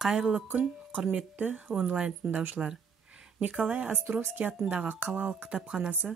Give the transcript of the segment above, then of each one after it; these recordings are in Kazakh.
қайырлы күн құрметті онлайн тыңдаушылар. Николай островский атындағы қалалық кітапханасы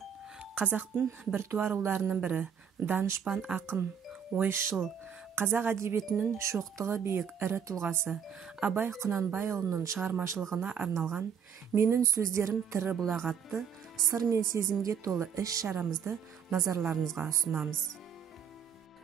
қазақтың біртуар ұлдарының бірі данышпан ақын ойшыл қазақ әдебиетінің шоқтығы биік ірі тұлғасы абай құнанбайұлының шығармашылығына арналған менің сөздерім тірі бұлақ атты сыр мен сезімге толы іс шарамызды назарларыңызға ұсынамыз.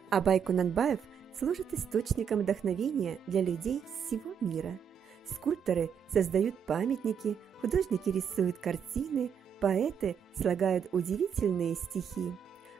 Абай кунанбаев служит источником вдохновения для людей всего мира. Скульпторы создают памятники, художники рисуют картины, поэты слагают удивительные стихи.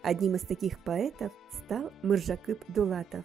Одним из таких поэтов стал Мыржакып Дулатов.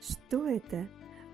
Что это?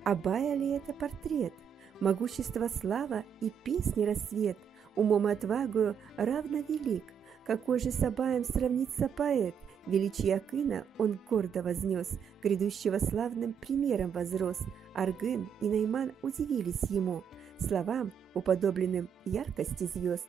Абая ли это портрет? Могущество слава и песни рассвет, умом и отвагою равно велик. Какой же с Абаем сравнится поэт – Величие Акына он гордо вознес, грядущего славным примером возрос. Аргын и Найман удивились ему, словам, уподобленным яркости звезд.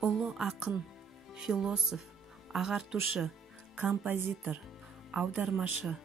Ұлы ақын, философ, ағартушы, композитор, аудармашы,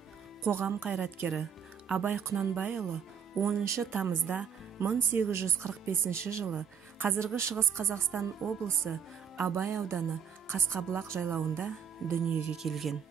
қоғам қайраткері Абай Құнанбайұлы 10 тамызда 1845 жылы қазіргі Шығыс Қазақстан облысы Абай ауданы Қасқабұлақ жайлауында дүниеге келген.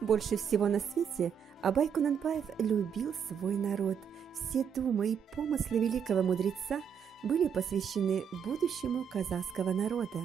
Больше всего на свете абай кунанбаев любил свой народ. Все думы и помыслы великого мудреца были посвящены будущему казахского народа.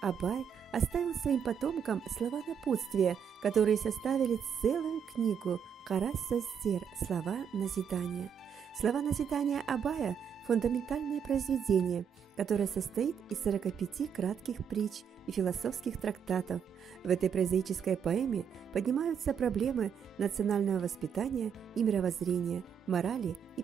Абай оставил своим потомкам слова напутствия которые составили целую книгу караса стер слова назидания слова назидания абая фундаментальное произведение которое состоит из 45 кратких притч и философских трактатов. В этой прозаической поэме поднимаются проблемы национального воспитания и мировоззрения, морали и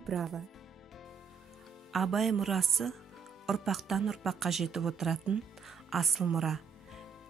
права. абай мұрасы ұрпақтан ұрпаққа жетіп отыратын асыл мұра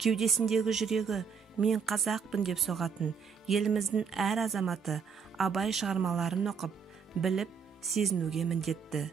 кеудесіндегі жүрегі мен қазақпын деп соғатын еліміздің әр азаматы абай шығармаларын оқып біліп сезінуге міндетті.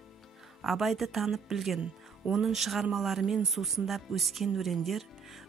Абайды танып білген оның шығармаларымен сусындап өскен өрендер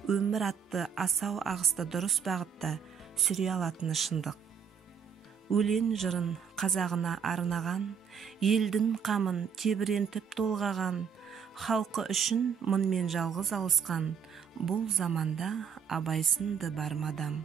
өмір атты асау ағысты дұрыс бағытта сүре алатыны шындық. Өлең жырын қазағына арнаған елдің қамын тебірентіп толғаған халқы үшін мыңмен жалғыз алысқан бұл заманда абай сынды бар мадам.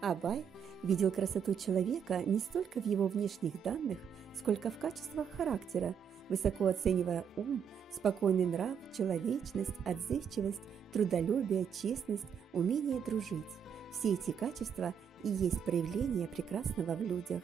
Абай видел красоту человека не столько в его внешних данных сколько в качествах характера высоко оценивая ум, спокойный нрав, человечность, отзывчивость, трудолюбие, честность, умение дружить. Все эти качества и есть проявление прекрасного в людях.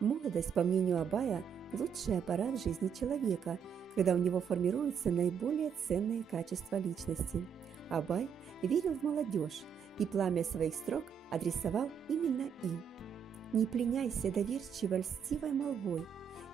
Молодость, по мнению Абая, лучшая пора в жизни человека, когда у него формируются наиболее ценные качества личности. Абай верил в молодежь и пламя своих строк адресовал именно им. Не пленяйся доверчиво льстивой молвой,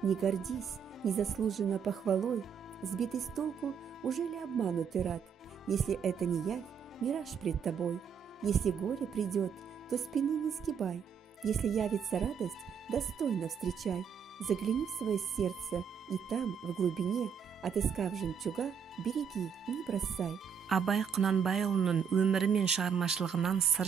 не гордись незаслуженно похвалой, сбитый с толку, уже ли обманутый рад? Если это не явь, мираж пред тобой. Если горе придет, то спины не сгибай. Если явится радость, достойно встречай. Загляни в свое сердце, и там, в глубине, отыскав жемчуга, береги, не бросай. абай құнанбайұлының өмірі мен шығармашылығынан сыр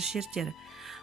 шертер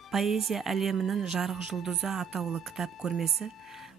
поэзия әлемінің жарық жұлдызы атаулы кітап көрмесі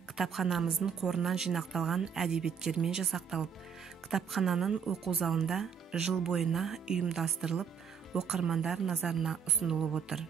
кітапханамыздың қорынан жинақталған әдебиеттермен жасақталып кітапхананың оқу залында жыл бойына ұйымдастырылып оқырмандар назарына ұсынылып отыр.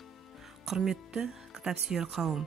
Құрметті кітапсүйер қауым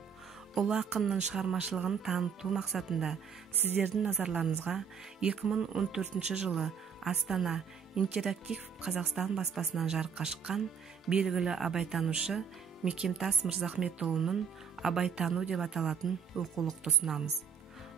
ұлы ақынның шығармашылығын таныту мақсатында сіздердің назарларыңызға 2014 жылы астана интерактив қазақстан баспасынан жарыққа шыққан белгілі абайтанушы мекемтас мырзахметұлының абайтану деп аталатын оқулықты ұсынамыз.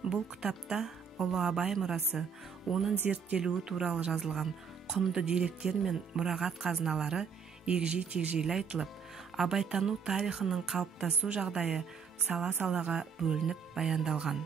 Бұл кітапта ұлы абай мұрасы оның зерттелуі туралы жазылған құнды деректер мен мұрағат қазыналары егжей тегжейлі айтылып абайтану тарихының қалыптасу жағдайы сала салаға бөлініп баяндалған.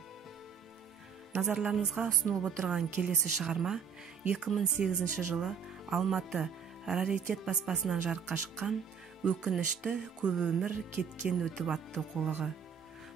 Назарларыңызға ұсынылып отырған келесі шығарма 2008 жылы алматы раритет баспасынан жарыққа шыққан өкінішті көп өмір кеткен өтіп атты оқулығы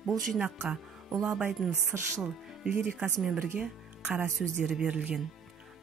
бұл жинаққа ұлы абайдың сыршыл лирикасымен бірге қара сөздері берілген.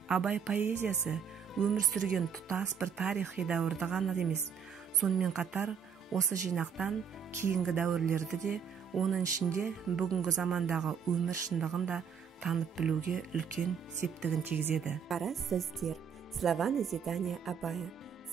Абай поэзиясы өмір сүрген тұтас бір тарихи дәуірді ғана емес сонымен қатар осы жинақтан кейінгі дәуірлерді де оның ішінде бүгінгі замандағы өмір шындығын да танып білуге үлкен септігін тигізеді. Создер. Слова назидания Абая.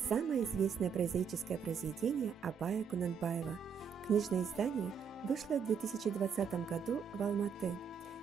Самое известное прозаическое произведение Абая Кунанбаева. Книжное издание вышло в 2020 году в Алматы.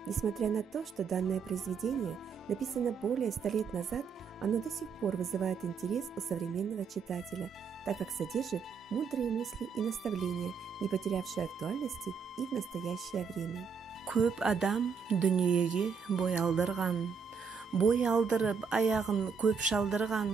Несмотря на то, что данное произведение написано более ста лет назад, оно до сих пор вызывает интерес у современного читателя, так как содержит мудрые мысли и наставления, не потерявшие актуальности и в настоящее время. көп адам дүниеге бой алдырған бой алдырып аяғын көп шалдырған.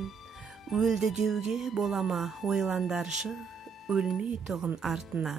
Өлді деуге бола ма ойландаршы өлмей тұғын артына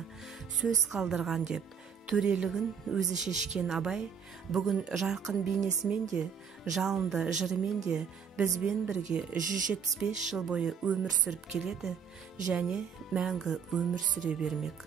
сөз қалдырған деп. Төрелігін өзі шешкен абай бүгін жарқын бейнесімен де жалынды жырымен де бізбен бірге 175 жыл бойы өмір сүріп келеді және мәңгі өмір сүре бермек